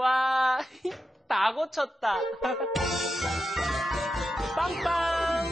와, 다 고쳤다. 빵빵.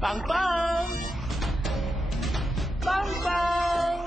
빵빵. 빵빵.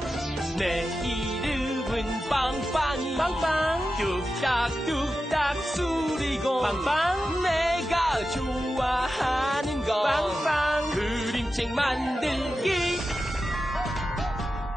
내 이름은 빵빵이. 빵빵. 뚝딱뚝딱 수리고. 빵빵. 내가 좋아하는 거. 빵빵. 그림책 만들기.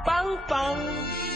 빵빵.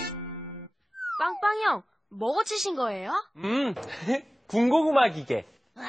형, 뭐 고치신 거예요? 음, 군고구마 기계. 와,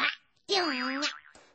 띵.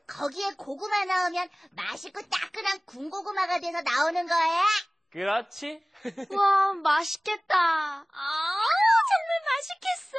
거기에 고구마 넣으면 맛있고 따끈한 군고구마가 돼서 나오는 거야? 그렇지? 와, 맛있겠다. 아, 정말 맛있겠어.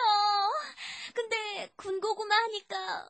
근데 군고구마 하니까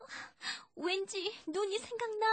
왠지 눈이 생각나.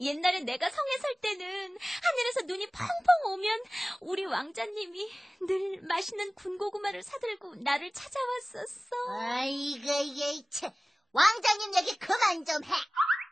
옛날에 내가 성에 살 때는 하늘에서 눈이 펑펑 오면 우리 왕자님이 늘 맛있는 군고구마를 사들고 나를 찾아왔었어. 아이고, 이게, 참. 왕자님 얘기 그만 좀 해.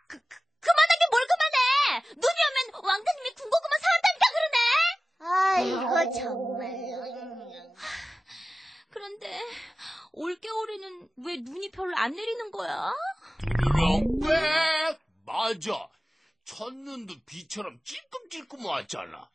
그, 그, 그만하게 뭘 그만해! 눈이 오면 왕자님이 군고구마 사왔다니까 그러네! 아이고, 정말. 그런데 올겨울에는 왜 눈이 별로 안 내리는 거야? 왜? 맞아. 첫눈도 비처럼 찔끔찔끔 왔잖아.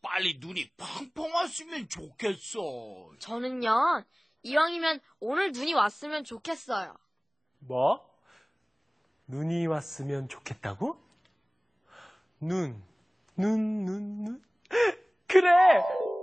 빨리 눈이 팡팡 왔으면 좋겠어. 저는요, 이왕이면 오늘 눈이 왔으면 좋겠어요. 뭐? 눈이 왔으면 좋겠다고? 눈, 눈, 눈, 눈. 그래!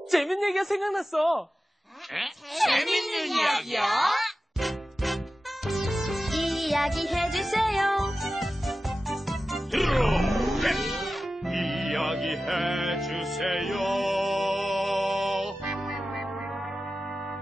재밌는 얘기가 생각났어! 재밌는 이야기야? 이야기 해주세요. 이야기 해 주세요.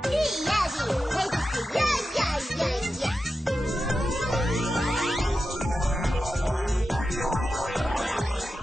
이야기 해주세요, 야야야야.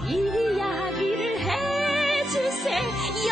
이야기를 해주세요.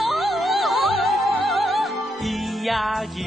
이야기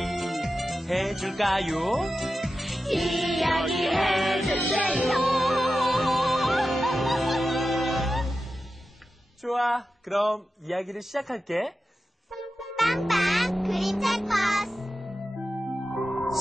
해줄까요? 이야기 해주세요. 좋아, 그럼 이야기를 시작할게. 빵빵 그림책 버스.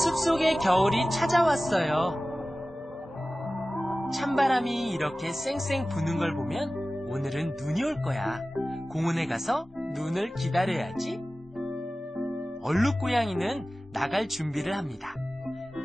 숲속에 겨울이 찾아왔어요. 찬바람이 이렇게 쌩쌩 부는 걸 보면 오늘은 눈이 올 거야. 공원에 가서 눈을 기다려야지. 얼룩고양이는 나갈 준비를 합니다.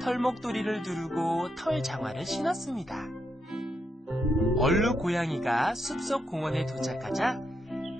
털목도리를 두르고 털 장화를 신었습니다. 얼룩고양이가 숲속 공원에 도착하자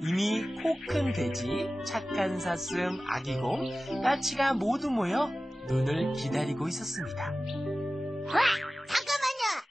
이미 코 큰 돼지, 착한 사슴, 아기곰, 까치가 모두 모여 눈을 기다리고 있었습니다. 와, 잠깐만요.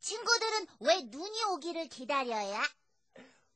친구들은 왜 눈이 오기를 기다려야?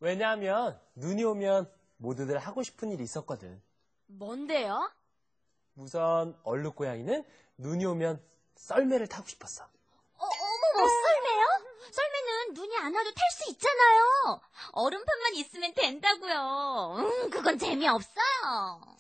왜냐하면 눈이 오면 모두들 하고 싶은 일이 있었거든. 뭔데요? 우선 얼룩 고양이는 눈이 오면 썰매를 타고 싶었어. 어, 어머, 썰매요? 썰매 와도 탈 수 있잖아요. 얼음판만 있으면 된다고요. 음, 그건 재미없어요.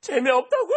재미없다고?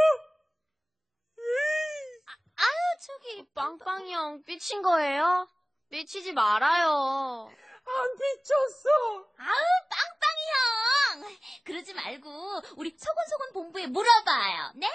저기, 빵빵이 형, 삐친 거예요? 삐치지 말아요. 안 미쳤어. 아우, 빵빵이 형! 그러지 말고, 우리 소곤소곤 본부에 물어봐요. 네?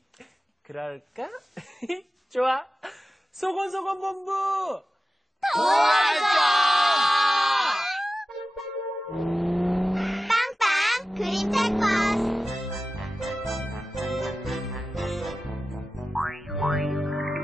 그럴까? 좋아. 소곤소곤 본부. 빵빵 그림책 버스.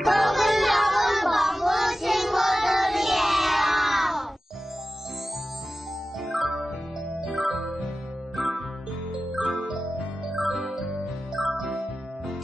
보글보글 본부 친구들이에요.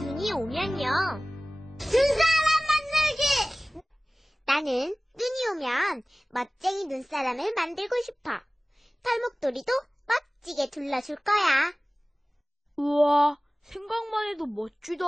눈이 오면요. 눈사람 만들기! 나는 눈이 오면 멋쟁이 눈사람을 만들고 싶어. 털목도리도 멋지게 둘러줄 거야. 우와, 생각만 해도 멋지다.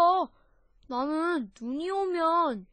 나는 눈이 오면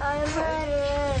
얼굴을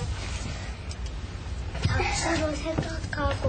박수로 생각하고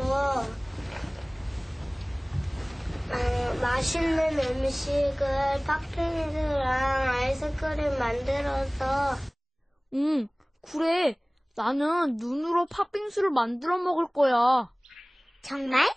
어, 맛있는 음식을 팥빙수랑 아이스크림 만들어서 응, 그래. 나는 눈으로 팥빙수를 만들어 먹을 거야. 정말?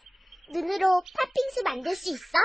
눈으로 팥빙수 만들 수 있어?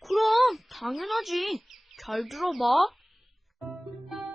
그럼 당연하지. 잘 들어봐.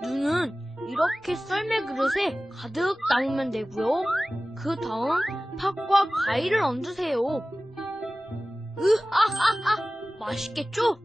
눈은 이렇게 썰매 그릇에 가득 담으면 되고요. 그 다음 팥과 과일을 얹으세요. 으아하하 맛있겠죠?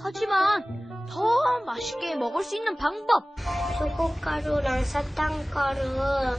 하지만 더 맛있게 먹을 수 있는 방법. 초코가루랑 사탕가루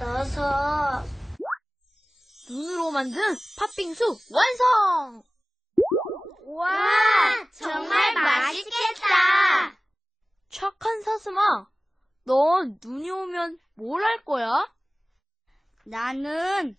넣어서 눈으로 만든 팥빙수 완성! 와, 정말 맛있겠다. 착한 사슴아, 넌 눈이 오면 뭘 할 거야? 나는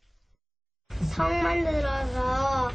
성 만들어서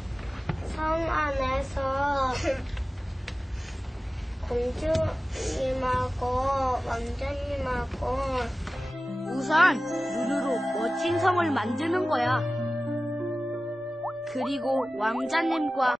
성 안에서 공주님하고 왕자님하고 우선 눈으로 멋진 성을 만드는 거야. 그리고 왕자님과